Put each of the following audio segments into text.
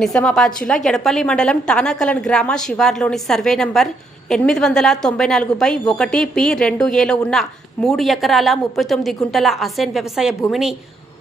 నిజామాబాద్ జిల్లా ఎడపల్లి మండలం టానాకలన్ గ్రామ శివార్లోని సర్వే నంబర్ ఎనిమిది వందల తొంభై నాలుగు బై ఒకటి పి రెండు ఏలో ఉన్న మూడు ఎకరాల ముప్పై తొమ్మిది గుంటల అసైన్ వ్యవసాయ భూమిని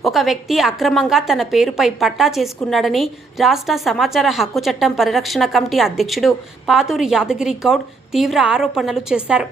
ఒక వ్యక్తి అక్రమంగా తన పేరుపై పట్టా చేసుకున్నాడని రాష్ట్ర సమాచార హక్కు చట్టం పరిరక్షణ కమిటీ అధ్యక్షుడు పాతూరి యాదగిరి గౌడ్ తీవ్ర ఆరోపణలు చేశారు.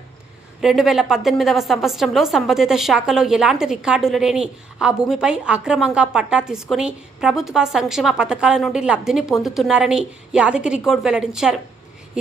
రెండు వేల పద్దెనిమిదవ సంవత్సరంలో సంబంధిత శాఖలో ఎలాంటి రికార్డులు లేని ఆ భూమిపై అక్రమంగా పట్టా తీసుకుని ప్రభుత్వ సంక్షేమ పథకాల నుండి లబ్ధిని పొందుతున్నారని యాదగిరిగౌడ్ వెల్లడించారు.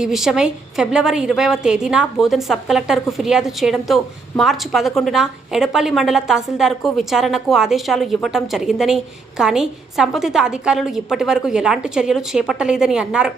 ఈ విషయమై ఫిబ్రవరి ఇరవైవ తేదీన బోధన్ సబ్ కలెక్టర్కు ఫిర్యాదు చేయడంతో మార్చి పదకొండున ఎడపల్లి మండల తహసీల్దార్కు విచారణకు ఆదేశాలు ఇవ్వటం జరిగిందని కానీ సంబంధిత అధికారులు ఇప్పటి వరకు ఎలాంటి చర్యలు చేపట్టలేదని అన్నారు.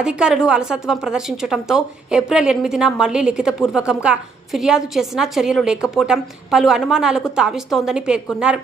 అధికారులు అలసత్వం ప్రదర్శించడంతో ఏప్రిల్ ఎనిమిదిన మళ్ళీ లిఖితపూర్వకంగా ఫిర్యాదు చేసినా చర్యలు లేకపోవటం పలు అనుమానాలకు తావిస్తోందని పేర్కొన్నారు.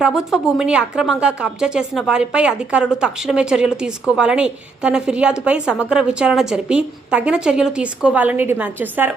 ప్రభుత్వ భూమిని అక్రమంగా కబ్జా చేసిన వారిపై అధికారులు తక్షణమే చర్యలు తీసుకోవాలని తన ఫిర్యాదుపై సమగ్ర విచారణ జరిపి తగిన చర్యలు తీసుకోవాలని డిమాండ్ చేశారు.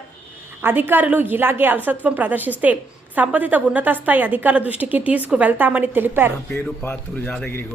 అధికారులు ఇలాగే అలసత్వం ప్రదర్శిస్తే సంబంధిత ఉన్నత స్థాయి అధికారుల దృష్టికి తీసుకువెళ్తామని తెలిపారు. పేరు పాతూరు యాదగిరి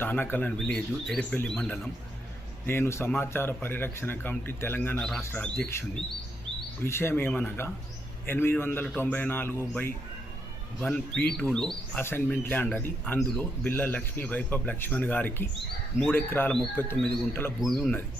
తానాకలన్ విలేజ్ ఎడిపల్లి మండలం. నేను సమాచార పరిరక్షణ కమిటీ తెలంగాణ రాష్ట్ర అధ్యక్షుని. విషయం ఏమనగా ఎనిమిది వందల తొంభై నాలుగు బై వన్ పీ టూలో అసైన్మెంట్ ల్యాండ్ అది. అందులో బిల్ల లక్ష్మి వైపబ్ లక్ష్మణ్ గారికి మూడెకరాల ముప్పై తొమ్మిది గుంటల భూమి ఉన్నది.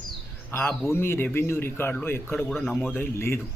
ఆ భూమి రెవెన్యూ రికార్డులో ఎక్కడ కూడా నమోదై లేదు.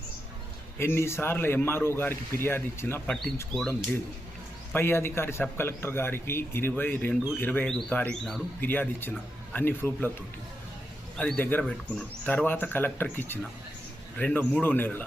ఎన్నిసార్లు ఎంఆర్ఓ గారికి ఫిర్యాదు ఇచ్చినా పట్టించుకోవడం లేదు. పై అధికారి సబ్ కలెక్టర్ గారికి ఇరవై రెండు ఇరవై ఐదు తారీఖు నాడు ఫిర్యాదు ఇచ్చిన అన్ని ప్రూఫ్లతోటి. అది దగ్గర పెట్టుకున్నాడు. తర్వాత కలెక్టర్కి ఇచ్చిన రెండో మూడో నెలల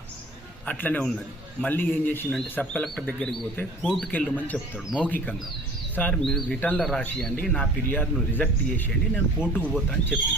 అట్లనే ఉన్నది. మళ్ళీ ఏం చేసిందంటే సబ్ కలెక్టర్ దగ్గరికి పోతే కోర్టుకి వెళ్ళమని చెప్తాడు మౌఖికంగా. సార్ మీరు రిటర్న్లో రాసియండి నా ఫిర్యాదును రిజెక్ట్ చేసేయండి నేను కోర్టుకు పోతా అని చెప్పిన.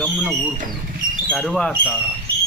గమ్మున ఊరుకున్నాను తర్వాత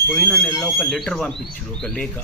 పోయిన నెలలో ఒక లెటర్ పంపించారు ఒక లేఖ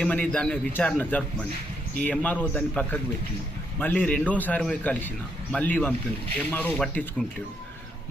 ఏమని దాన్ని విచారణ జరపమని. ఈ ఎంఆర్ఓ దాన్ని పక్కకు పెట్టిండు. మళ్ళీ రెండోసారి పోయి కలిసిన మళ్ళీ పంపిండు. ఎంఆర్ఓ పట్టించుకుంటాడు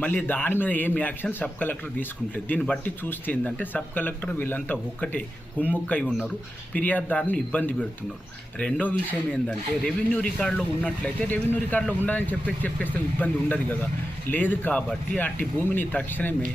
మళ్ళీ దాని మీద ఏం యాక్షన్ సబ్ కలెక్టర్ తీసుకుంటలేదు. దీన్ని బట్టి చూస్తే ఏంటంటే సబ్ కలెక్టర్ వీళ్ళంతా ఒక్కటే కుమ్ముక్కై ఉన్నారు ఫిర్యాదుదారుని ఇబ్బంది పెడుతున్నారు. రెండో విషయం ఏంటంటే రెవెన్యూ రికార్డులో ఉన్నట్లయితే రెవెన్యూ రికార్డులో ఉండదని చెప్పేసి చెప్పేస్తే ఇబ్బంది ఉండదు కదా. లేదు కాబట్టి అట్టి భూమిని తక్షణమే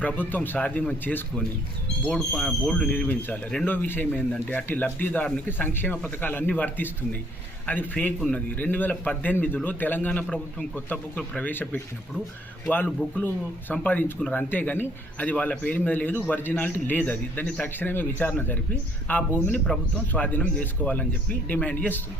ప్రభుత్వం సాధ్యం చేసుకొని బోర్డు బోర్డు నిర్మించాలి. రెండో విషయం ఏంటంటే అట్టి లబ్ధిదారునికి సంక్షేమ పథకాలు అన్నీ వర్తిస్తున్నాయి. అది ఫేక్ ఉన్నది. రెండు వేల పద్దెనిమిదిలో తెలంగాణ ప్రభుత్వం కొత్త బుక్లు ప్రవేశపెట్టినప్పుడు వాళ్ళు బుక్లు సంపాదించుకున్నారు. అంతేగాని అది వాళ్ళ పేరు మీద లేదు ఒరిజినాలిటీ లేదు అది. దాన్ని తక్షణమే విచారణ జరిపి ఆ భూమిని ప్రభుత్వం స్వాధీనం చేసుకోవాలని చెప్పి డిమాండ్ చేస్తుంది.